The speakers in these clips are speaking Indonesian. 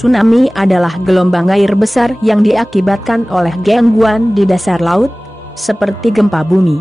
tsunami adalah gelombang air besar yang diakibatkan oleh gangguan di dasar laut, seperti gempa bumi.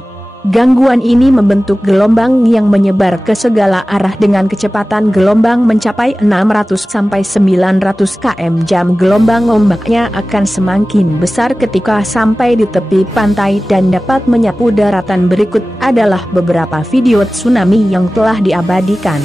Gangguan ini membentuk gelombang yang menyebar ke segala arah dengan kecepatan gelombang mencapai 600 sampai 900 km jam. Gelombang ombaknya akan semakin besar ketika sampai di tepi pantai dan dapat menyapu daratan. Berikut adalah beberapa video tsunami yang telah diabadikan.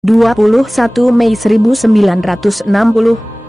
21 Mei 1960,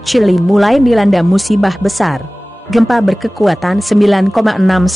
Chili mulai dilanda musibah besar. Gempa berkekuatan 9,6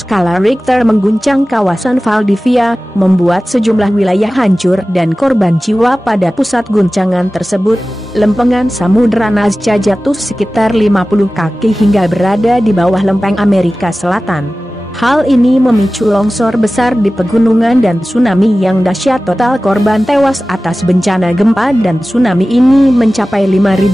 skala Richter mengguncang kawasan Valdivia, membuat sejumlah wilayah hancur dan korban jiwa pada pusat guncangan tersebut. Lempengan Samudra Nazca jatuh sekitar 50 kaki hingga berada di bawah lempeng Amerika Selatan. Hal ini memicu longsor besar di pegunungan dan tsunami yang dahsyat total korban tewas atas bencana gempa dan tsunami ini mencapai 5.000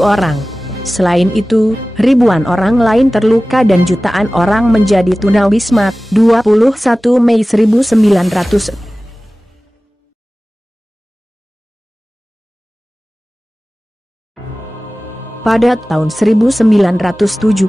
orang. Selain itu, ribuan orang lain terluka dan jutaan orang menjadi tunawisma. 21 Mei 1900 Pada tahun 1976,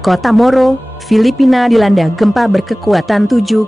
kota Moro, Filipina dilanda gempa berkekuatan 7,9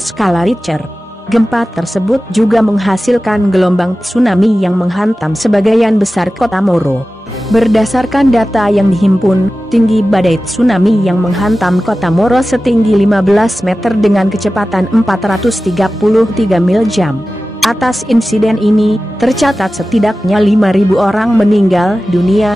skala Richter. Gempa tersebut juga menghasilkan gelombang tsunami yang menghantam sebagian besar kota Moro. Berdasarkan data yang dihimpun, tinggi badai tsunami yang menghantam kota Moro setinggi 15 meter dengan kecepatan 433 mil jam. Atas insiden ini, tercatat setidaknya 5.000 orang meninggal dunia,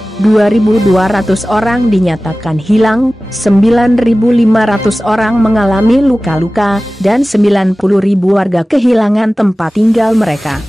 2.200 orang dinyatakan hilang, 9.500 orang mengalami luka-luka, dan 90.000 warga kehilangan tempat tinggal mereka.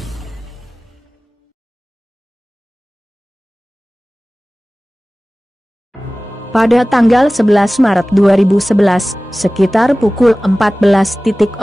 Pada tanggal 11 Maret 2011, sekitar pukul 14.46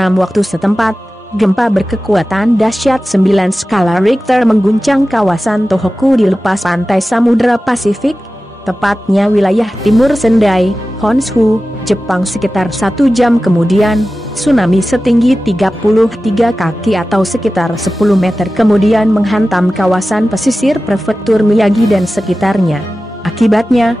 waktu setempat, gempa berkekuatan dahsyat 9 skala Richter mengguncang kawasan Tohoku di lepas pantai Samudra Pasifik, tepatnya wilayah timur Sendai, Honshu, Jepang sekitar satu jam kemudian, tsunami setinggi 33 kaki atau sekitar 10 meter kemudian menghantam kawasan pesisir prefektur Miyagi dan sekitarnya. Akibatnya,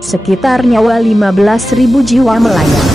sekitar nyawa 15.000 jiwa melayang.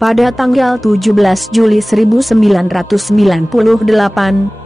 Pada tanggal 17 Juli 1998,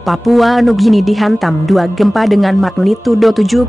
Papua Nugini dihantam dua gempa dengan magnitudo 7,0.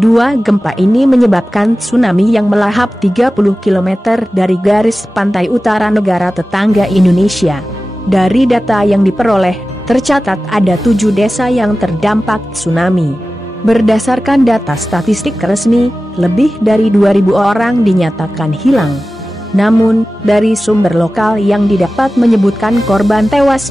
Dua gempa ini menyebabkan tsunami yang melahap 30 km dari garis pantai utara negara tetangga Indonesia. Dari data yang diperoleh, tercatat ada tujuh desa yang terdampak tsunami. Berdasarkan data statistik resmi, lebih dari 2.000 orang dinyatakan hilang. Namun, dari sumber lokal yang didapat menyebutkan korban tewas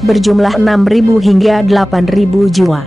berjumlah 6.000 hingga 8.000 jiwa.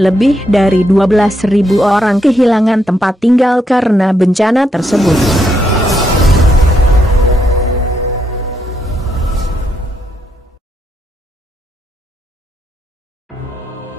Lebih dari 12.000 orang kehilangan tempat tinggal karena bencana tersebut.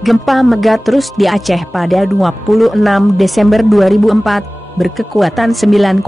Gempa Megatrus di Aceh pada 26 Desember 2004 berkekuatan 9,1,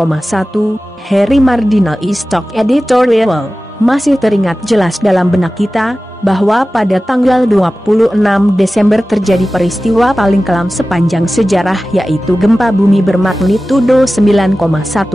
Harry Mardinal Stock Editorial, masih teringat jelas dalam benak kita, bahwa pada tanggal 26 Desember terjadi peristiwa paling kelam sepanjang sejarah yaitu gempa bumi bermagnitudo 9,1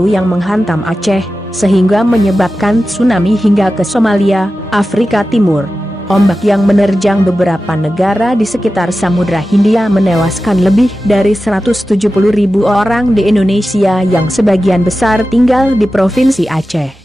yang menghantam Aceh, sehingga menyebabkan tsunami hingga ke Somalia, Afrika Timur. Ombak yang menerjang beberapa negara di sekitar Samudra Hindia menewaskan lebih dari 170 ribu orang di Indonesia yang sebagian besar tinggal di Provinsi Aceh.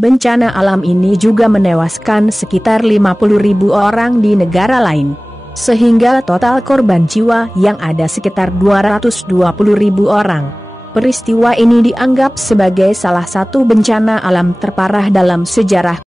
Bencana alam ini juga menewaskan sekitar 50 ribu orang di negara lain. Sehingga total korban jiwa yang ada sekitar 220 ribu orang. Peristiwa ini dianggap sebagai salah satu bencana alam terparah dalam sejarah